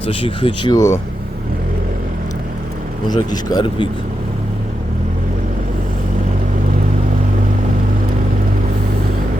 Co się chwyciło? Może jakiś karpik?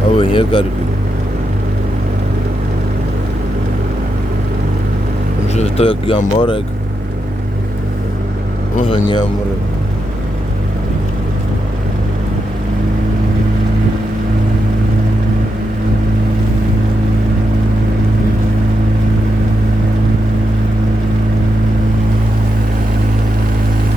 Mały nie karpik. Może to jak amorek? Może nie amorek.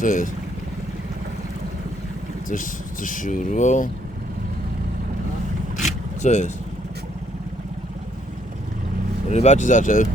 Co jest? Coś, coś się urwało? Co jest? Ryba czy zaczep?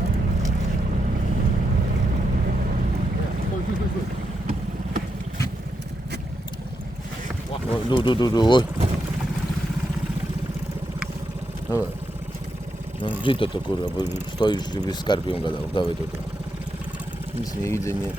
O, Du, du, du, du, oj. Dobra. No gdzie to to kurwa, bo stoisz, żeby z karpią gadał. Dawaj to to. Nic nie widzę, nie.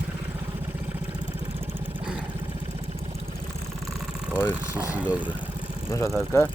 Oj, susy dobre. Masz latarkę?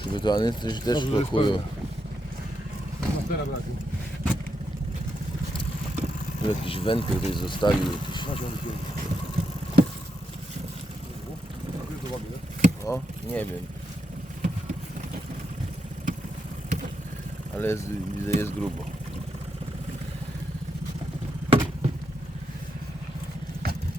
Przygotowany? Coś też. Mastera braku. Tu jakiś wentyl ktoś zostawił. O, nie wiem. Ale jest, widzę, jest grubo.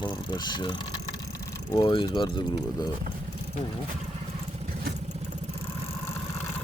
Pokaż się. O, jest bardzo grubo, dobra.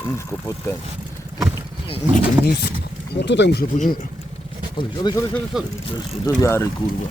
Nisko pod ten. Nisko, nisko. No tutaj muszę pójść. Odejdź, odejdź, odejdź, odejdź, odejdź. Wreszcie do wiary, kurwa.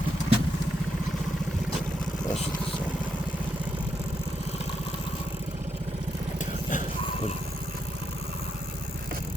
Nasze to są.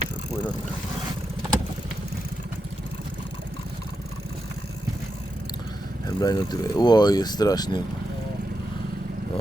Przepłynę. Chyba no tyle. Ło, jest strasznie. No.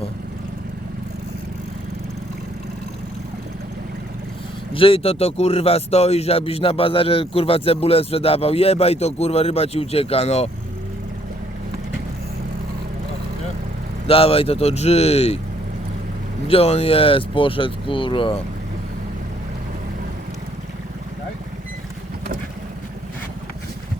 Żyj to to kurwa stoisz, abyś na bazarze kurwa cebulę sprzedawał. Jebaj to kurwa, ryba ci ucieka, no. Dawaj to to żyj. Gdzie on jest? Poszedł kurwa.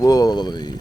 Oj.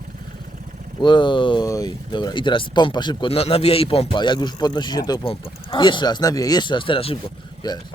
Oj. Dobra, i teraz pompa szybko. No, nawijaj i pompa. Jak już podnosi się to pompa. Jeszcze raz, nawijaj, jeszcze raz, teraz szybko. Jest.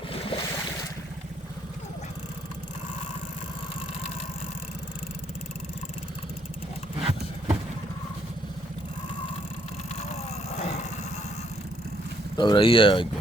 Dobra, i jaj go.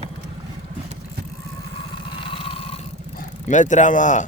Metra ma.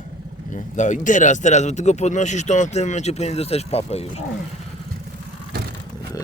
No, i teraz, teraz, bo ty go podnosisz, to on w tym momencie powinien dostać papę już.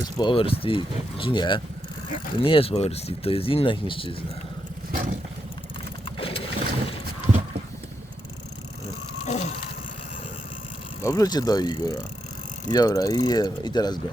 Jest power stick. Czy nie? To nie jest power stick, to jest inna chińszczyzna. Dobrze cię doi, góra. I dobra, i, i teraz go.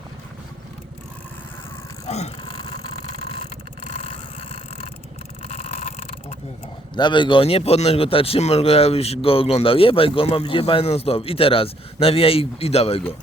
Dawaj go, nie podnoś go tak, trzymasz go jakbyś go oglądał. Jebaj go, on ma być jebany non stop. I teraz, nawijaj i, i dawaj go.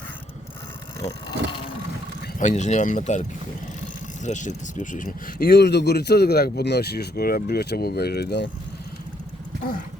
Fajnie, że nie mam latarki. kurwa. Zresztą to spieszyliśmy. I już do góry, co ty tak podnosisz, kurwa, by chciał obejrzeć, no.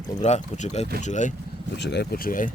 Dobra, poczekaj, poczekaj, poczekaj, poczekaj.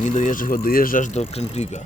Nie dojeżdżasz, dojeżdżasz do krętlika.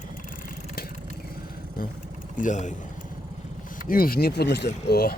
No. I dawaj go. Już, nie podnoś tak. O.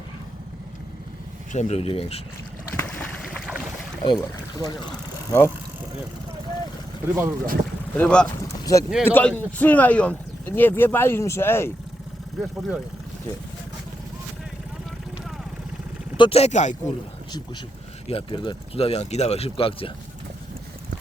Będzie większy. Dobra. Chyba nie. No. Ryba druga. Ryba. Czek, Nie, tylko trzymaj ją. Nie, wjebaliśmy się, ej. Wiesz, podbieraj. To czekaj, kurwa. Szybko, szybko. Ja pierdolę. Tu dawianki, dawaj, szybko akcja.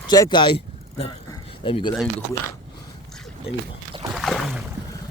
Czekaj. Dawaj, daj mi go, daj mi go chuja. Daj mi go.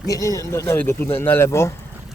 Nie, nie, nie, da- dawaj go tu na, na lewo.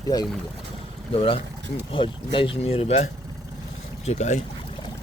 Daj mi go. Dobra. Mm, Chodź, dajesz mi rybę. Czekaj.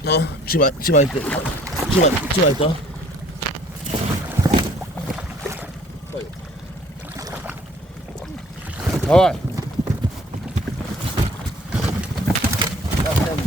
No, trzymaj, trzymaj to. Trzymaj, trzymaj to. Dawaj.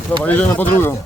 Dobra, jedziemy po drugą.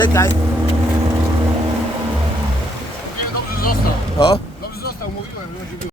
Czekaj. Dobrze został. O,